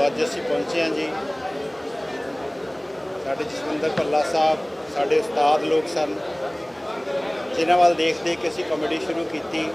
ਸੋ ਅੱਜ ਅਸੀਂ ਪਹੁੰਚੇ ਹਾਂ ਜੀ। ਸਾਡੇ ਜਸਵਿੰਦਰ ਭੱਲਾ ਸਾਹਿਬ, ਸਾਡੇ ਉਸਤਾਦ ਲੋਕ ਸਨ, ਜਿਨ੍ਹਾਂ ਵੱਲ ਦੇਖ ਦੇਖ ਕੇ ਅਸੀਂ ਕਮੇਡੀ ਸ਼ੁਰੂ ਕੀਤੀ।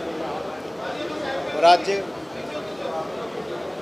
ਔਰ ਅੱਜ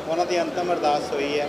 ਉਹਨਾਂ ਦੀ ਅੰਤਮ ਅਰਦਾਸ ਹੋਈ ਹੈ।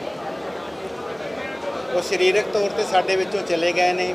ਉਹ ਸਰੀਰਕ ਤੌਰ ਤੇ ਸਾਡੇ ਵਿੱਚੋਂ ਚਲੇ ਗਏ ਨੇ,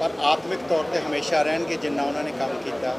ਪਰ ਆਤਮਿਕ ਤੌਰ ਤੇ ਹਮੇਸ਼ਾ ਰਹਿਣਗੇ ਜਿੰਨਾ ਉਹਨਾਂ ਨੇ ਕੰਮ ਕੀਤਾ।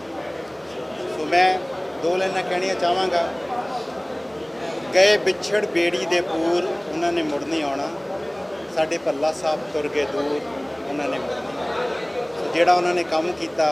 ਸੋ ਮੈਂ ਦੋ ਲਾਈਨਾਂ ਕਹਿਣੀਆਂ ਚਾਹਾਂਗਾ। ਗਏ ਵਿਛੜ ਬੇੜੀ ਦੇ ਪੂਰ, ਉਹਨਾਂ ਨੇ ਮੁੜ ਨਹੀਂ ਆਉਣਾ। ਸਾਡੇ ਭੱਲਾ ਸਾਹਿਬ ਤੁਰ ਗਏ ਦੂਰ, ਉਹਨਾਂ ਨੇ ਮੁੜ ਜਿਹੜਾ ਉਹਨਾਂ ਨੇ ਕੰਮ ਕੀਤਾ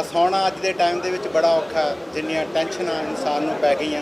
ਹਸਾਉਣਾ ਅੱਜ ਦੇ ਟਾਈਮ ਦੇ ਵਿੱਚ ਬੜਾ ਔਖਾ ਜਿੰਨੀਆਂ ਟੈਨਸ਼ਨਾਂ ਇਨਸਾਨ ਨੂੰ ਪੈ ਗਈਆਂ,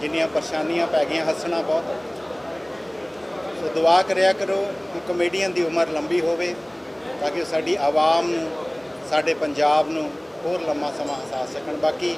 ਜਿੰਨੀਆਂ ਪਰੇਸ਼ਾਨੀਆਂ ਪੈ ਗਈਆਂ, ਹੱਸਣਾ ਬਹੁਤ। ਸੋ ਦੁਆ ਕਰਿਆ ਕਰੋ ਕਿ ਕਮੇਡੀਅਨ ਦੀ ਉਮਰ ਲੰਬੀ ਹੋਵੇ, ਤਾਂ ਕਿ ਉਹ ਸਾਡੀ ਆਵਾਮ ਨੂੰ, ਸਾਡੇ ਪੰਜਾਬ ਨੂੰ ਹੋਰ ਲੰਮਾ ਸਮਾਂ ਹਸਾ ਸਕਣ। ਬਾਕੀ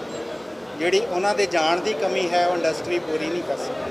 ਜਿਹੜੀ ਉਹਨਾਂ ਦੇ ਜਾਣ ਦੀ ਕਮੀ ਹੈ, ਉਹ ਇੰਡਸਟਰੀ ਪੂਰੀ ਨਹੀਂ ਕਰ ਸਕਦੀ।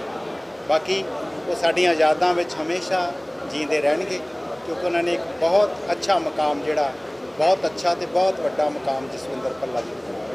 ਬਾਕੀ ਉਹ ਸਾਡੀਆਂ ਯਾਦਾਂ ਵਿੱਚ ਹਮੇਸ਼ਾ ਜੀਂਦੇ ਰਹਿਣਗੇ, ਕਿਉਂਕਿ ਉਹਨਾਂ ਨੇ ਇੱਕ ਬਹੁਤ ਅੱਛਾ ਮਕਾਮ ਜਿਹੜਾ, ਬਹੁਤ ਅੱਛਾ ਤੇ ਬਹੁਤ ਵੱਡਾ ਮਕਾਮ ਜਸਵਿੰਦਰ ਪੱਲਾ ਜੀ। ਨੂੰ